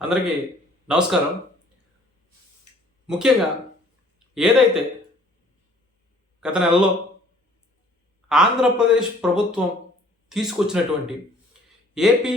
అందరికీ నమస్కారం. ముఖ్యంగా ఏదైతే గత నెలలో ఆంధ్రప్రదేశ్ ప్రభుత్వం తీసుకొచ్చినటువంటి ఏపీ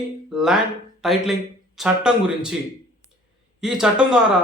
ల్యాండ్ టైటిలింగ్ చట్టం గురించి ఈ చట్టం ద్వారా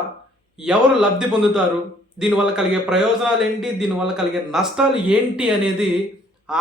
ఎవరు లబ్ధి పొందుతారు దీనివల్ల కలిగే ప్రయోజనాలు ఏంటి దీనివల్ల కలిగే నష్టాలు ఏంటి అనేది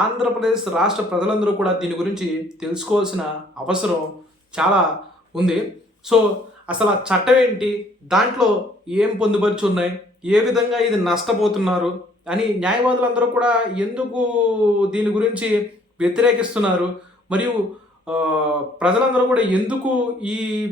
ఆంధ్రప్రదేశ్ రాష్ట్ర ప్రజలందరూ కూడా దీని గురించి తెలుసుకోవాల్సిన అవసరం చాలా ఉంది. సో అసలు ఆ చట్టం ఏంటి దాంట్లో ఏం పొందుపరిచి ఉన్నాయి ఏ విధంగా ఇది నష్టపోతున్నారు? అని న్యాయవాదులందరూ కూడా ఎందుకు దీని గురించి వ్యతిరేకిస్తున్నారు? మరియు ప్రజలందరూ కూడా ఎందుకు ఈ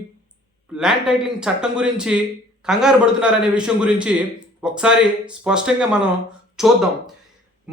ల్యాండ్ టైటిలింగ్ చట్టం గురించి కంగారు పడుతున్నారు అనే విషయం గురించి ఒకసారి స్పష్టంగా మనం చూద్దాం.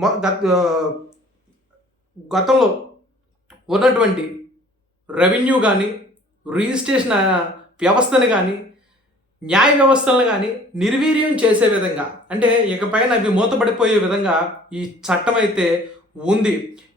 గత- గతంలో ఉన్నటువంటి రెవెన్యూ కానీ రిజిస్ట్రేషన్ వ్యవస్థను కానీ న్యాయ వ్యవస్థలను కానీ నిర్వీర్యం చేసే విధంగా అంటే ఇకపైన అవి మూతపడిపోయే విధంగా ఈ చట్టం అయితే ఉంది.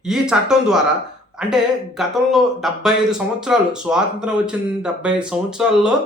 ఈ చట్టం ద్వారా అంటే గతంలో డెబ్బై ఐదు సంవత్సరాలు స్వాతంత్రం వచ్చిన డెబ్బై ఐదు సంవత్సరాల్లో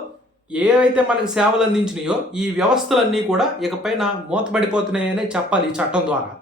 ఏవైతే మనకు సేవలు అందించినాయో ఈ వ్యవస్థలన్నీ కూడా ఇకపైన మూతపడిపోతున్నాయనే చెప్పాలి ఈ చట్టం ద్వారా.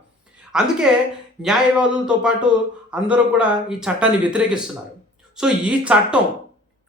అందుకే న్యాయవాదులతో పాటు అందరూ కూడా ఈ చట్టాన్ని వ్యతిరేకిస్తున్నారు. సో ఈ చట్టం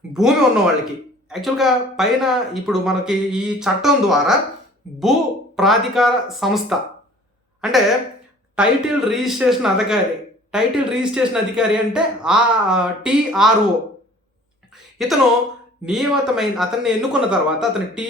భూమి ఉన్న వాళ్ళకి యాక్చువల్గా పైన ఇప్పుడు మనకి ఈ చట్టం ద్వారా భూ ప్రాధికార సంస్థ అంటే టైటిల్ రిజిస్ట్రేషన్ అధికారి టైటిల్ రిజిస్ట్రేషన్ అధికారి అంటే ఆ టిఆర్ఓ ఇతను నియమితమైన అతన్ని ఎన్నుకున్న తర్వాత అతను టీ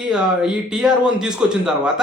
ఈ టీఆర్ఓని తీసుకొచ్చిన తర్వాత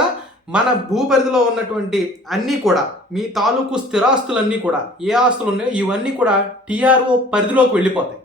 మన భూపరిధిలో ఉన్నటువంటి అన్నీ కూడా మీ తాలూకు స్థిరాస్తులన్నీ కూడా ఏ ఆస్తులు ఉన్నాయో ఇవన్నీ కూడా టీఆర్ఓ పరిధిలోకి వెళ్ళిపోతాయి.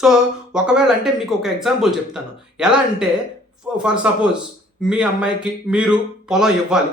సో ఒకవేళ అంటే మీకు ఒక ఎగ్జాంపుల్ చెప్తాను. ఎలా అంటే ఫర్ సపోజ్ మీ అమ్మాయికి మీరు పొలం ఇవ్వాలి.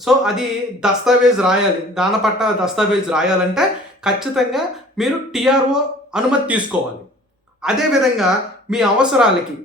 సో అది దస్తావేజ్ రాయాలి. దాన పట్ట దస్తావేజ్ రాయాలంటే ఖచ్చితంగా మీరు టీఆర్ఓ అనుమతి తీసుకోవాలి. అదేవిధంగా మీ అవసరాలకి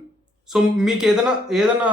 సో మీకు ఏదైనా ఏదైనా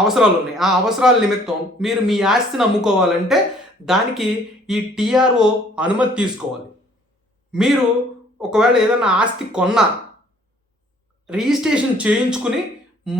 అవసరాలు ఉన్నాయి. ఆ అవసరాల నిమిత్తం మీరు మీ ఆస్తిని అమ్ముకోవాలంటే దానికి ఈ టీఆర్ఓ అనుమతి తీసుకోవాలి. మీరు ఒకవేళ ఏదైనా ఆస్తి కొన్నా రిజిస్ట్రేషన్ చేయించుకుని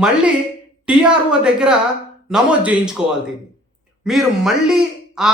మళ్ళీ టీఆర్ఓ దగ్గర నమోదు చేయించుకోవాలి దీన్ని. మీరు మళ్ళీ ఆ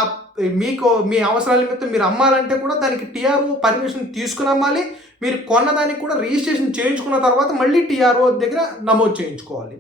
మీకు మీ అవసరాల నిమిత్తం మీరు అమ్మాలంటే కూడా దానికి టీఆర్ఓ పర్మిషన్ తీసుకుని అమ్మాలి. మీరు కొన్నదానికి కూడా రిజిస్ట్రేషన్ చేయించుకున్న తర్వాత మళ్ళీ టీఆర్ఓ దగ్గర నమోదు చేయించుకోవాలి.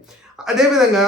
అదేవిధంగా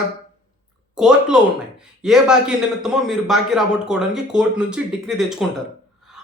కోర్టులో ఉన్నాయి. ఏ బాకీ నిమిత్తమో మీరు బాకీ రాబట్టుకోవడానికి కోర్టు నుంచి డిగ్రీ తెచ్చుకుంటారు.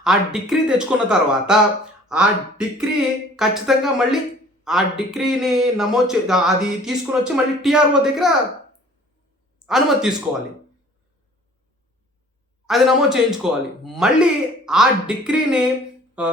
ఆ డిగ్రీ తెచ్చుకున్న తర్వాత ఆ డిగ్రీ ఖచ్చితంగా మళ్ళీ ఆ డిగ్రీని నమోదు అది తీసుకుని వచ్చి మళ్ళీ టీఆర్ఓ దగ్గర అనుమతి తీసుకోవాలి. అది నమోదు చేయించుకోవాలి. మళ్ళీ ఆ డిగ్రీని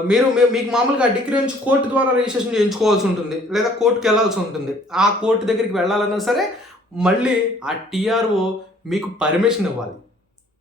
మీరు మీకు మామూలుగా ఆ డిగ్రీ నుంచి కోర్టు ద్వారా రిజిస్ట్రేషన్ చేయించుకోవాల్సి ఉంటుంది లేదా కోర్టుకి వెళ్ళాల్సి ఉంటుంది. ఆ కోర్టు దగ్గరికి వెళ్ళాలన్నా సరే మళ్ళీ ఆ టీఆర్ఓ మీకు పర్మిషన్ ఇవ్వాలి.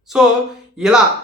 సో ఇలా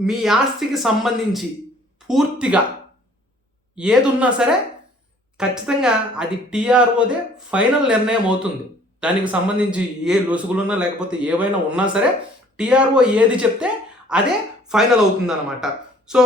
మీ ఆస్తికి సంబంధించి పూర్తిగా ఏది ఉన్నా సరే ఖచ్చితంగా అది టీఆర్ఓదే ఫైనల్ నిర్ణయం అవుతుంది. దానికి సంబంధించి ఏ లొసుగులున్నా లేకపోతే ఏవైనా ఉన్నా సరే టీఆర్ఓ ఏది చెప్తే అదే ఫైనల్ అవుతుంది అనమాట సో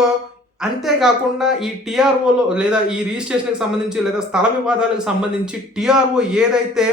అంతేకాకుండా ఈ టీఆర్ఓలో లేదా ఈ రిజిస్ట్రేషన్కి సంబంధించి లేదా స్థల వివాదాలకు సంబంధించి టీఆర్ఓ ఏదైతే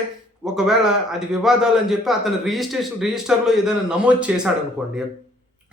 ఒకవేళ అది వివాదాలు అని చెప్పి అతను రిజిస్ట్రేషన్ రిజిస్టర్లో ఏదైనా నమోదు చేశాడు అనుకోండి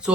సో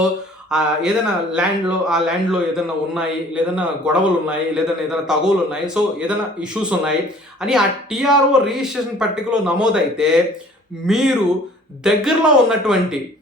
ఏదైనా ల్యాండ్లో ఆ ల్యాండ్లో ఏదైనా ఉన్నాయి లేదన్నా గొడవలు ఉన్నాయి లేదన్నా ఏదైనా తగువులు ఉన్నాయి సో ఏదైనా ఇష్యూస్ ఉన్నాయి అని ఆ టీఆర్ఓ రిజిస్ట్రేషన్ పట్టికలో నమోదైతే మీరు దగ్గరలో ఉన్నటువంటి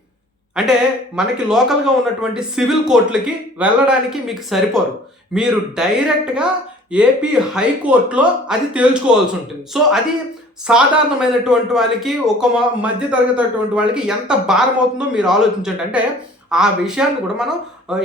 అంటే మనకి లోకల్గా ఉన్నటువంటి సివిల్ కోర్టులకి వెళ్ళడానికి మీకు సరిపోరు. మీరు డైరెక్ట్గా ఏపీ హైకోర్టులో అది తేల్చుకోవాల్సి ఉంటుంది. సో అది సాధారణమైనటువంటి వాళ్ళకి ఒక మధ్య తరగతి వాళ్ళకి ఎంత భారం అవుతుందో మీరు ఆలోచించండి. అంటే ఆ విషయాన్ని కూడా మనం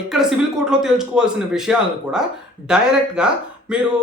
ఇక్కడ సివిల్ కోర్టులో తేల్చుకోవాల్సిన విషయాలను కూడా డైరెక్ట్గా మీరు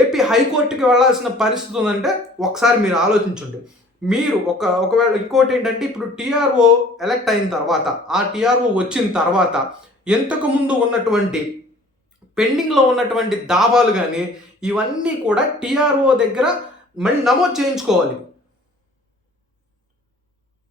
ఏపీ హైకోర్టుకి వెళ్ళాల్సిన పరిస్థితి ఉందంటే ఒకసారి మీరు ఆలోచించండి. మీరు ఒక ఒకవేళ ఇంకోటి ఏంటంటే ఇప్పుడు టీఆర్ఓ ఎలక్ట్ అయిన తర్వాత ఆ టీఆర్ఓ వచ్చిన తర్వాత ఎంతకు ముందు ఉన్నటువంటి పెండింగ్లో ఉన్నటువంటి దావాలు కానీ ఇవన్నీ కూడా టీఆర్ఓ దగ్గర మళ్ళీ నమోదు చేయించుకోవాలి.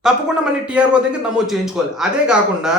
తప్పకుండా మళ్ళీ టీఆర్ఓ దగ్గర నమోదు చేయించుకోవాలి. అదే కాకుండా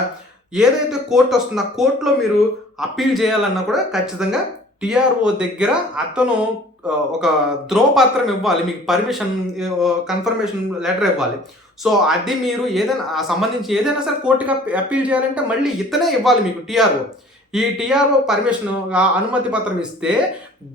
ఏదైతే కోర్టు వస్తుందో ఆ కోర్టులో మీరు అప్పీల్ చేయాలన్నా కూడా ఖచ్చితంగా టీఆర్ఓ దగ్గర అతను ఒక ధ్రువపత్రం ఇవ్వాలి. మీకు పర్మిషన్ కన్ఫర్మేషన్ లెటర్ ఇవ్వాలి. సో అది మీరు ఏదైనా సంబంధించి ఏదైనా సరే కోర్టుకి అప్పీల్ చేయాలంటే మళ్ళీ ఇతనే ఇవ్వాలి మీకు టీఆర్ఓ. ఈ టీఆర్ఓ పర్మిషన్ అనుమతి పత్రం ఇస్తే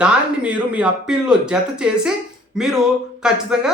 దాన్ని మీరు మీ అప్పీల్లో జత చేసి మీరు ఖచ్చితంగా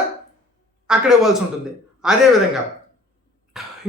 అక్కడ ఇవ్వాల్సి ఉంటుంది. అదేవిధంగా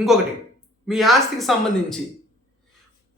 ఇంకొకటి మీ ఆస్తికి సంబంధించి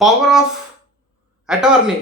పవర్ ఆఫ్ అటార్నీ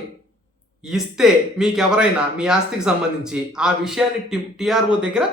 ఇస్తే మీకు ఎవరైనా మీ ఆస్తికి సంబంధించి ఆ విషయాన్ని టి టీఆర్ఓ దగ్గర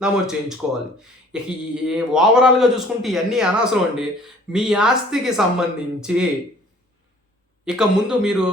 నమోదు చేయించుకోవాలి. ఇక ఈ ఓవరాల్గా చూసుకుంటే ఇవన్నీ అనవసరం అండి. మీ ఆస్తికి సంబంధించి ఇక ముందు మీరు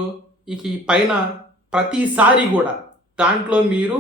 ఇక ఈ పైన ప్రతిసారి కూడా దాంట్లో మీరు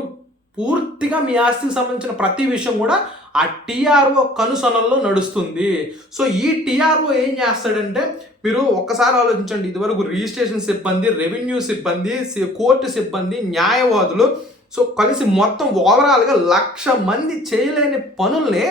పూర్తిగా మీ ఆస్తికి సంబంధించిన ప్రతి విషయం కూడా ఆ టీఆర్ఓ కనుసనల్లో నడుస్తుంది. సో ఈ టీఆర్ఓ ఏం చేస్తాడంటే మీరు ఒక్కసారి ఆలోచించండి. ఇదివరకు రిజిస్ట్రేషన్ సిబ్బంది రెవెన్యూ సిబ్బంది కోర్టు సిబ్బంది న్యాయవాదులు సో కలిసి మొత్తం ఓవరాల్గా లక్ష మంది చేయలేని పనుల్ని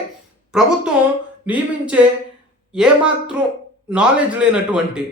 ప్రభుత్వం నియమించే ఏమాత్రం నాలెడ్జ్ లేనటువంటి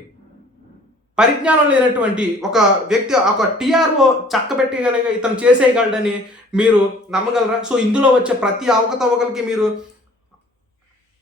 పరిజ్ఞానం లేనటువంటి ఒక వ్యక్తి ఒక టీఆర్ఓ చక్కబెట్టగలిగే ఇతను చేసేయగలడని మీరు నమ్మగలరా? సో ఇందులో వచ్చే ప్రతి అవకతవకలకి మీరు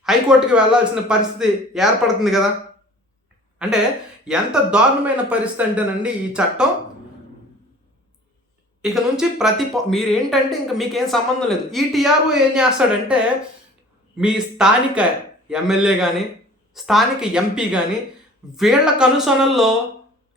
హైకోర్టుకి వెళ్ళాల్సిన పరిస్థితి ఏర్పడుతుంది కదా? అంటే ఎంత దారుణమైన పరిస్థితి అంటేనండి ఈ చట్టం. ఇక నుంచి ప్రతి మీరు ఏంటంటే ఇంకా మీకేం సంబంధం లేదు. ఈ టీఆర్ఓ ఏం చేస్తాడంటే మీ స్థానిక ఎమ్మెల్యే కానీ స్థానిక ఎంపీ కానీ వీళ్ళ కనుసనల్లో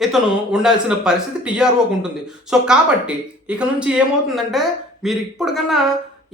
ఇతను ఉండాల్సిన పరిస్థితి టీఆర్ఓకి ఉంటుంది. సో కాబట్టి ఇక నుంచి ఏమవుతుందంటే మీరు ఇప్పటికన్నా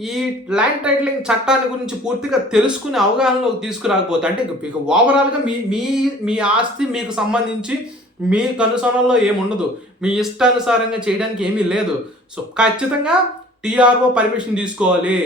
ఈ ల్యాండ్ టైటిలింగ్ చట్టాన్ని గురించి పూర్తిగా తెలుసుకుని అవగాహనలోకి తీసుకురాకపోతే అంటే ఇక ఓవరాల్గా మీ మీ మీ ఆస్తి మీకు సంబంధించి మీ కనుసనల్లో ఏముండదు మీ ఇష్టానుసారంగా చేయడానికి ఏమీ లేదు. సో ఖచ్చితంగా టీఆర్ఓ పర్మిషన్ తీసుకోవాలి.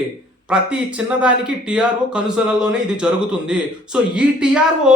ప్రతి చిన్నదానికి టీఆర్ఓ కనుసనల్లోనే ఇది జరుగుతుంది. సో ఈ టీఆర్ఓ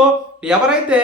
ఎవరైతే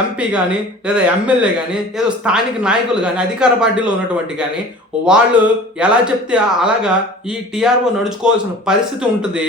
ఎంపీ కానీ లేదా ఎమ్మెల్యే కానీ ఏదో స్థానిక నాయకులు కానీ అధికార పార్టీలో ఉన్నటువంటి కానీ వాళ్ళు ఎలా చెప్తే అలాగా ఈ టీఆర్ఓ నడుచుకోవాల్సిన పరిస్థితి ఉంటుంది.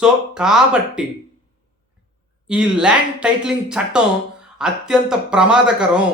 సో కాబట్టి ఈ ల్యాండ్ టైటిలింగ్ చట్టం అత్యంత ప్రమాదకరం.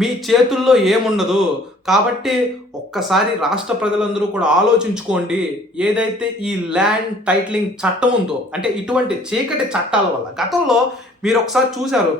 మీ చేతుల్లో ఏముండదు కాబట్టి ఒక్కసారి రాష్ట్ర ప్రజలందరూ కూడా ఆలోచించుకోండి. ఏదైతే ఈ ల్యాండ్ టైటిలింగ్ చట్టం ఉందో అంటే ఇటువంటి చీకటి చట్టాల వల్ల. గతంలో మీరు ఒకసారి చూశారు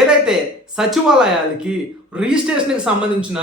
ఏదైతే సచివాలయాలకి రిజిస్ట్రేషన్కి సంబంధించిన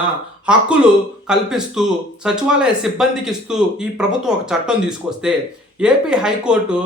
హక్కులు కల్పిస్తూ సచివాలయ సిబ్బందికి ఇస్తూ ఈ ప్రభుత్వం ఒక చట్టం తీసుకొస్తే ఏపీ హైకోర్టు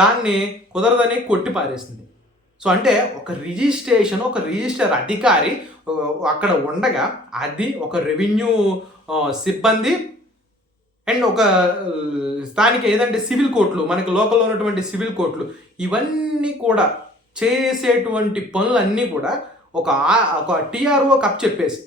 దాన్ని కుదరదని కొట్టిపారేసింది. సో అంటే ఒక రిజిస్ట్రేషన్ ఒక రిజిస్టర్ అధికారి అక్కడ ఉండగా అది ఒక రెవెన్యూ సిబ్బంది అండ్ ఒక స్థానిక ఏదంటే సివిల్ కోర్టులు మనకి లోకల్లో ఉన్నటువంటి సివిల్ కోర్టులు ఇవన్నీ కూడా చేసేటువంటి పనులన్నీ కూడా ఒక ఒక టీఆర్ఓ కప్ చెప్పేసి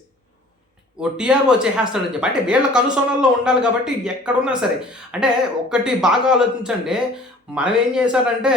ఓ టీఆర్ఓ చేసేస్తాడని చెప్పి అంటే వీళ్ళ కనుసోనల్లో ఉండాలి కాబట్టి ఎక్కడున్నా సరే అంటే ఒక్కటి బాగా ఆలోచించండి మనం ఏం చేశారంటే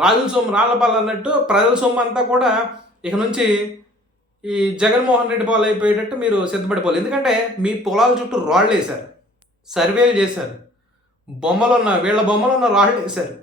రాజుల సొమ్ము రాళ్ళపాలన్నట్టు ప్రజల సొమ్ము అంతా కూడా ఇక నుంచి ఈ జగన్మోహన్ రెడ్డి పాలు అయిపోయేటట్టు మీరు సిద్ధపడిపోవాలి. ఎందుకంటే మీ పొలాల చుట్టూ రాళ్ళు వేశారు. సర్వేలు చేశారు. బొమ్మలు ఉన్న వీళ్ళ బొమ్మలు ఉన్న రాళ్ళు వేశారు.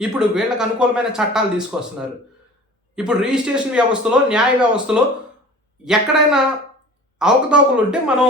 ఇప్పుడు వీళ్ళకు అనుకూలమైన చట్టాలు తీసుకొస్తున్నారు. ఇప్పుడు రిజిస్ట్రేషన్ వ్యవస్థలో న్యాయ వ్యవస్థలో ఎక్కడైనా అవకతవకలు ఉంటే మనం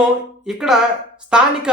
ఇక్కడ స్థానిక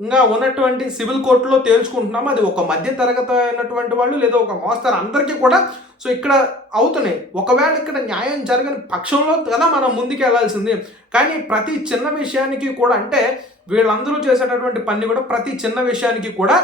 ఇంకా ఉన్నటువంటి సివిల్ కోర్టులో తేల్చుకుంటున్నాము? అది ఒక మధ్య తరగతి అయినటువంటి వాళ్ళు లేదా ఒక మోస్తారు అందరికీ కూడా సో ఇక్కడ అవుతున్నాయి. ఒకవేళ ఇక్కడ న్యాయం జరగని పక్షంలో కదా మనం ముందుకు వెళ్ళాల్సింది కానీ ప్రతి చిన్న విషయానికి కూడా అంటే వీళ్ళందరూ చేసేటటువంటి పని కూడా ప్రతి చిన్న విషయానికి కూడా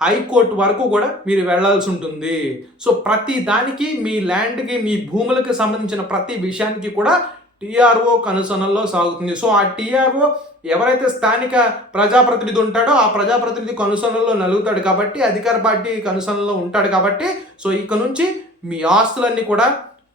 హైకోర్టు వరకు కూడా మీరు వెళ్ళాల్సి ఉంటుంది. సో ప్రతి దానికి మీ ల్యాండ్కి మీ భూములకు సంబంధించిన ప్రతి విషయానికి కూడా టీఆర్ఓ కనుసనల్లో సాగుతుంది. సో ఆ టీఆర్ఓ ఎవరైతే స్థానిక ప్రజాప్రతినిధి ఉంటాడో ఆ ప్రజాప్రతినిధి కనుసనల్లో నలుగుతాడు కాబట్టి అధికార పార్టీ కనుసనల్లో ఉంటాడు కాబట్టి సో ఇక నుంచి మీ ఆస్తులన్నీ కూడా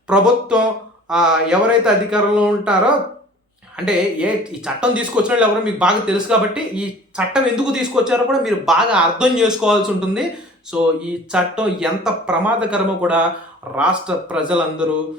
ప్రభుత్వం ఎవరైతే అధికారంలో ఉంటారో అంటే ఏ ఈ చట్టం తీసుకొచ్చిన వాళ్ళు ఎవరో మీకు బాగా తెలుసు కాబట్టి ఈ చట్టం ఎందుకు తీసుకొచ్చారో కూడా మీరు బాగా అర్థం చేసుకోవాల్సి ఉంటుంది. సో ఈ చట్టం ఎంత ప్రమాదకరమో కూడా రాష్ట్ర ప్రజలందరూ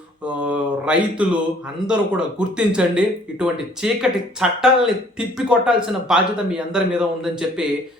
రైతులు అందరూ కూడా గుర్తించండి. ఇటువంటి చీకటి చట్టాలని తిప్పికొట్టాల్సిన బాధ్యత మీ అందరి మీద ఉందని చెప్పి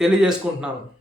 తెలియజేసుకుంటున్నాను.